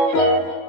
Música